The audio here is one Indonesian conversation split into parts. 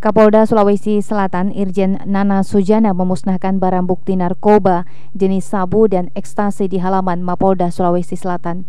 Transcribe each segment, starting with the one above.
Kapolda Sulawesi Selatan Irjen Nana Sujana memusnahkan barang bukti narkoba jenis sabu dan ekstasi di halaman Mapolda Sulawesi Selatan.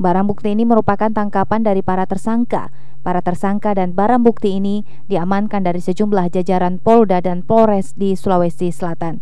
Barang bukti ini merupakan tangkapan dari para tersangka. Para tersangka dan barang bukti ini diamankan dari sejumlah jajaran Polda dan Polres di Sulawesi Selatan.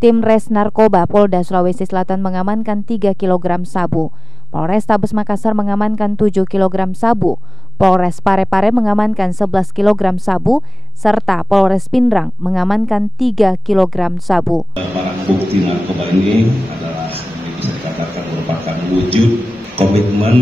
Tim Res Narkoba Polda Sulawesi Selatan mengamankan 3 kg sabu. Polres Tabes Makassar mengamankan 7 kg sabu. Polres Parepare mengamankan 11 kg sabu serta Polres Pindrang mengamankan 3 kg sabu. Barang bukti narkoba ini adalah bisa dikatakan merupakan wujud komitmen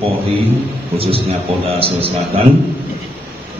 Polri khususnya Polda Sulawesi Selatan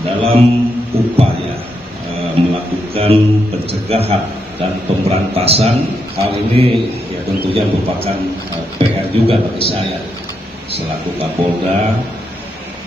dalam upaya uh, melakukan pencegahan dan pemberantasan. Hal ini ya tentunya merupakan eh, PR juga bagi saya. Selaku Kapolda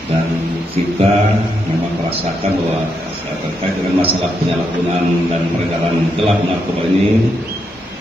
dan kita memang merasakan bahwa terkait dengan masalah penyalahgunaan dan peredaran gelap narkoba ini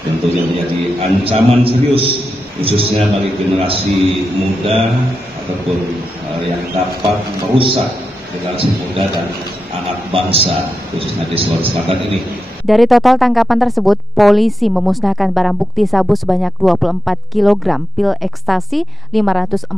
tentunya menjadi ancaman serius khususnya bagi generasi muda ataupun uh, yang dapat merusak generasi muda dan anak bangsa khususnya di Sulawesi Selatan ini. Dari total tangkapan tersebut, polisi memusnahkan barang bukti sabu sebanyak 24 kg, pil ekstasi 514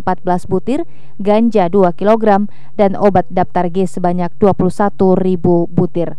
butir, ganja 2 kg, dan obat daftar G sebanyak 21 ribu butir.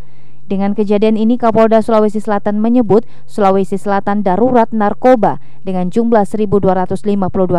Dengan kejadian ini, Kapolda Sulawesi Selatan menyebut Sulawesi Selatan darurat narkoba dengan jumlah 1.252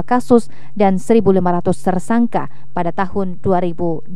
kasus dan 1.500 tersangka pada tahun 2022.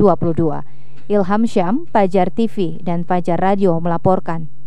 Ilham Syam, Pajar TV, dan Pajar Radio melaporkan.